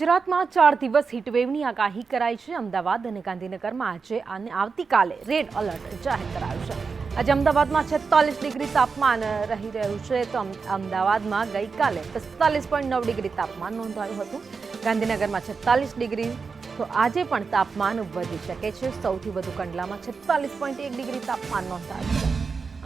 ગુજરાતમાં ચાર દિવસ હીટવેવની આગાહી કરાઈ છે. અમદાવાદ અને ગાંધીનગરમાં આજે અને આવતીકાલે રેડ એલર્ટ જાહેર કરાયું છે. આજે અમદાવાદમાં છેતાલીસ ડિગ્રી તાપમાન રહી રહ્યું છે. તો અમ- અમદાવાદમાં ગઈકાલે પિસ્તાલીસ પોઈન્ટ નવ ડિગ્રી તાપમાન નોંધાયું હતું. ગાંધીનગરમાં છેતાલીસ ડિગ્રી, તો આજે પણ તાપમાન વધી શકે છે. સૌથી વધુ કંડલામાં છેતાલીસ પોઈન્ટ એક ડિગ્રી તાપમાન નોંધાયું છે.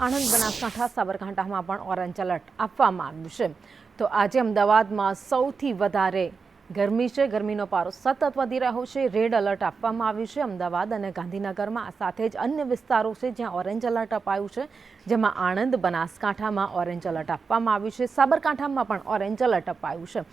આણંદ, બનાસકાંઠા, સાબરકાંઠામાં પણ ઓરેન્જ એલર્ટ આપવામાં આવ્યું છે. તો આજે અમદાવાદમાં સૌથી વધારે ગરમી છે, ગરમીનો પારો સતત વધી રહ્યો છે. રેડ એલર્ટ આપવામાં આવ્યું છે. અમદાવાદ અને ગાંધીનગરમાં સાથે જ અન્ય વિસ્તારો છે જ્યાં ઓરેન્જ એલર્ટ અપાયું છે, જેમાં આણંદ, બનાસકાંઠામાં ઓરેન્જ એલર્ટ આપવામાં આવ્યું છે. સાબરકાંઠામાં પણ ઓરેન્જ એલર્ટ અપાયું છે.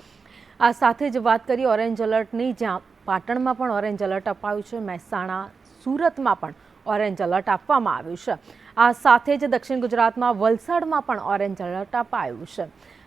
આ સાથે જ વાત કરીએ ઓરેન્જ એલર્ટની જ્યાં પાટણમાં પણ ઓરેન્જ એલર્ટ અપાયું છે. મહેસાણા, સુરતમાં પણ ઓરેન્જ એલર્ટ આપવામાં આવ્યું છે. આ સાથે જ દક્ષિણ ગુજરાતમાં વલસાડમાં પણ ઓરેન્જ એલર્ટ અપાયું છે.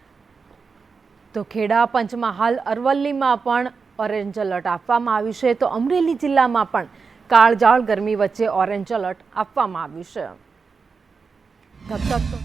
તો ખેડા પંચમહાલ અરવલ્લીમાં પણ ઓરેન્જ એલર્ટ આપવામાં આવ્યું છે તો અમરેલી જિલ્લામાં પણ કાળજાળ ગરમી વચ્ચે ઓરેન્જ એલર્ટ આપવામાં આવ્યું છે તબ તક તો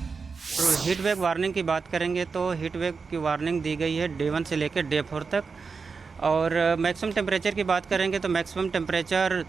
तो हीट वेव वार्निंग की बात करेंगे तो हीट वेव की वार्निंग दी गई है डे वन से लेकर डे फोर तक और मैक्सिमम टेम्परेचर की बात करेंगे तो मैक्सिमम टेम्परेचर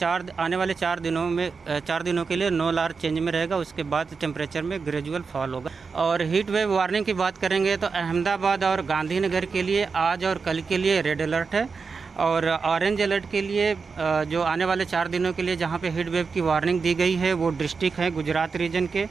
चार आने वाले चार दिनों में चार दिनों के लिए नो लार चेंज में रहेगा, उसके बाद टेम्परेचर में ग्रेजुअल फॉल होगा। और हीट वेव वार्निंग की बात करेंगे तो अहमदाबाद और गांधीनगर के लिए आज और कल के लिए रेड अलर्ट है। और ऑरेंज अलर्ट के लिए जो आने वाले चार दिनों के लिए जहाँ पे हीट वेव की वार्निंग दी गई है, वो डिस्ट्रिक्ट हैं गुजरात रीजन के।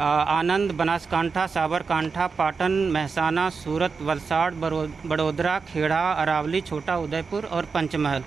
आनंद, बनासकांठा, साबरकांठा, पाटन, महसाना, सूरत, वलसाड़ बड़ोदरा, खेड़ा, अरावली, छोटा उदयपुर और पंचमहल।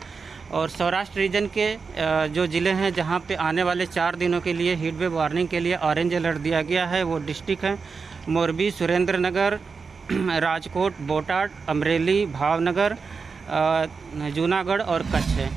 और सौराष्ट्र रीजन के जो ज़िले हैं जहाँ पे आने वाले चार दिनों के लिए हीट वेव वार्निंग के लिए ऑरेंज अलर्ट दिया गया है, वो डिस्ट्रिक्ट हैं मोरबी सुरेंद्र नगर राजकोट, बोटाड, अमरेली, भावनगर जूनागढ़ और कच्छ है।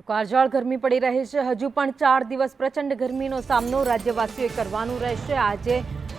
તો કાળજાળ ગરમી પડી રહી છે. હજુ પણ ચાર દિવસ પ્રચંડ ગરમીનો સામનો રાજ્યવાસીઓએ કરવાનું રહેશે. આજે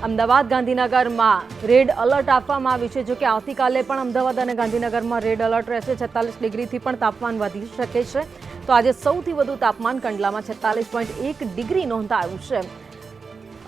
અમદાવાદ ગાંધીનગરમાં રેડ એલર્ટ આપવામાં આવ્યું છે. જો કે આવતીકાલે પણ અમદાવાદ અને ગાંધીનગરમાં રેડ એલર્ટ રહેશે. છેતાલીસ ડિગ્રીથી પણ તાપમાન વધી શકે છે. તો આજે સૌથી વધુ તાપમાન કંડલામાં છેતાલીસ પોઈન્ટ એક ડિગ્રી નોંધાયું છે.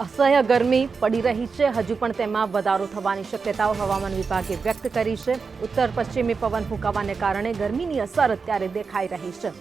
અસહ્ય ગરમી પડી રહી છે. હજુ પણ તેમાં વધારો થવાની શક્યતાઓ હવામાન વિભાગે વ્યક્ત કરી છે. ઉત્તર પશ્ચિમી પવન ફૂંકાવાને કારણે ગરમીની અસર અત્યારે દેખાઈ રહી છે.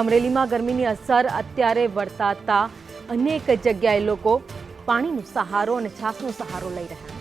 અમરેલીમાં ગરમીની અસર અત્યારે વર્તાતા અનેક જગ્યાએ લોકો પાણીનો સહારો અને છાસનો સહારો લઈ રહ્યા છે.